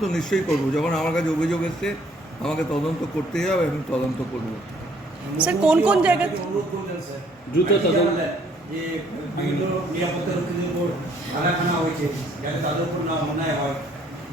তো নিশ্চয়ই করব। যখন আমার কাছে অভিযোগ এসছে আমাকে তদন্ত করতেই হবে আমি তদন্ত করব। স্যার কোন কোন স্যার দ্রুত তদন্ত। যে বিভিন্ন নিরাপত্তা রক্ষীদের উপর হয়েছে যাতে তাদের উপর না অন্যায় হয়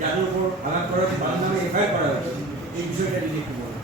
যাদের উপর করা হয়েছে তাদের নামে এফআইআর করা হয়েছে। এই বিষয়টা নিয়ে একটু বলুন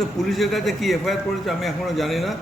তো পুলিশের কাছে কি এফআইআর করেছে আমি এখনও জানি না।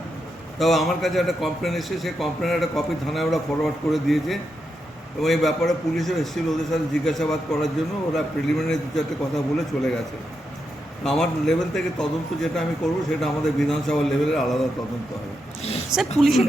তবে আমার কাছে একটা কমপ্লেন এসেছে সেই কমপ্লেনের একটা কপি থানায় ওরা ফরওয়ার্ড করে দিয়েছে। এবং এই ব্যাপারে পুলিশও এসেছিল ওদের সাথে জিজ্ঞাসাবাদ করার জন্য। ওরা প্রিলিমিনারি দু চারটে কথা বলে চলে গেছে। আমার লেভেল থেকে তদন্ত যেটা আমি করব সেটা আমাদের বিধানসভা লেভেলের আলাদা তদন্ত হবে। স্যার পুলিশের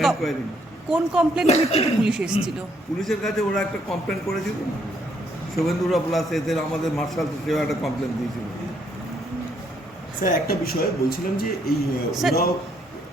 কোন কমপ্লেনের ভিত্তিতে পুলিশ এসেছিল? পুলিশের কাছে ওরা একটা কমপ্লেন করেছিল। শুভেন্দুরা প্লাস এদের আমাদের মার্শাল সেও একটা কমপ্লেন দিয়েছিল। স্যার একটা বিষয় বলছিলাম যে এই ওরাও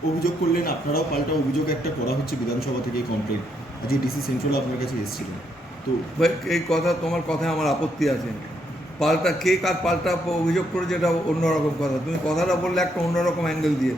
অভিযোগ করলেন আপনারাও পাল্টা অভিযোগ একটা করা হচ্ছে বিধানসভা থেকে কমপ্লেন আজকে ডিসি সেন্ট্রাল আপনার কাছে এসেছিলেন। তো ভাই এই কথা তোমার কথায় আমার আপত্তি আছে। পাল্টা কে কার পাল্টা অভিযোগ করেছে এটা অন্যরকম কথা। তুমি কথাটা বললে একটা অন্যরকম অ্যাঙ্গেল দিয়ে।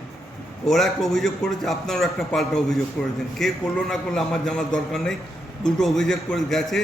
ওরা একটা অভিযোগ করেছে আপনারও একটা পাল্টা অভিযোগ করেছেন। কে করল না করলে আমার জানার দরকার নেই। দুটো অভিযোগ করে গেছে।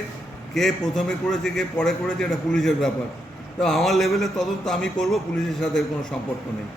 কে প্রথমে করেছে কে পরে করেছে এটা পুলিশের ব্যাপার। তো আমার লেভেলে তদন্ত আমি করব পুলিশের সাথে কোনো সম্পর্ক নেই।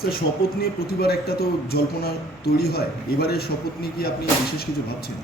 স্যার শপথ নিয়ে প্রতিবার একটা তো জল্পনা তৈরি হয়। এবারে শপথ নিয়ে কি আপনি বিশেষ কিছু ভাবছেন?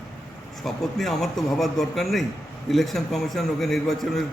শপথ নিয়ে আমার তো ভাবার দরকার নেই। ইলেকশন কমিশন ওকে নির্বাচনের,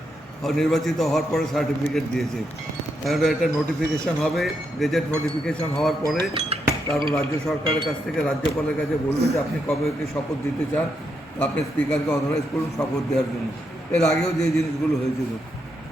নির্বাচিত হওয়ার পরে সার্টিফিকেট দিয়েছে। এখন একটা নোটিফিকেশন হবে। গেজেট নোটিফিকেশন হওয়ার পরে তারপর রাজ্য সরকারের কাছ থেকে রাজ্যপালের কাছে বলবে যে, আপনি কবে কি শপথ দিতে চান? আপনি স্পিকারকে অথরাইজ করুন শপথ দেওয়ার জন্য। এর আগেও যে জিনিসগুলো হয়েছিল,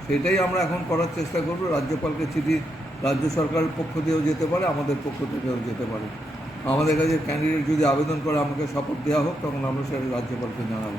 সেটাই আমরা এখন করার চেষ্টা করব। রাজ্যপালকে চিঠি রাজ্য সরকারের পক্ষ দিয়েও যেতে পারে, আমাদের পক্ষ থেকেও যেতে পারে। আমাদের কাছে ক্যান্ডিডেট যদি আবেদন করে আমাকে শপথ দেওয়া হোক তখন আমরা সেটা রাজ্যপালকে জানাব।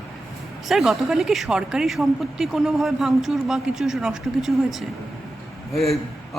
স্যার গতকালে কি সরকারি সম্পত্তি কোনোভাবে ভাঙচুর বা কিছু নষ্ট কিছু হয়েছে?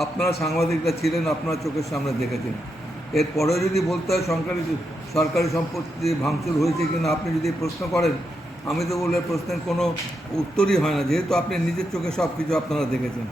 আপনারা সাংবাদিকরা ছিলেন আপনারা চোখের সামনে দেখেছেন। এরপরেও যদি বলতে হয় সরকারি সরকারি সম্পত্তি ভাঙচুর হয়েছে কিনা আপনি যদি প্রশ্ন করেন আমি তো বলে প্রশ্নের কোনো উত্তরই হয় না। যেহেতু আপনি নিজের চোখে সব কিছু আপনারা দেখেছেন।